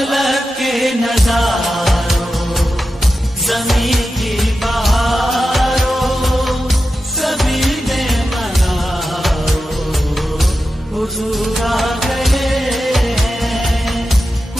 फलक के नजारों, ज़मीन की बहारों, सभी में मनाओ। हुजूर आ गए,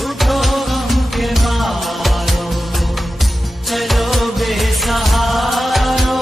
उठो हम के मारो, चलो बेसहारो,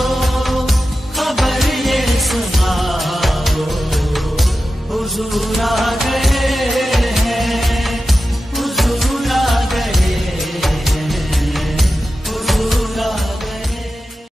खबर ये सुनाओ। हुजूर आ गए।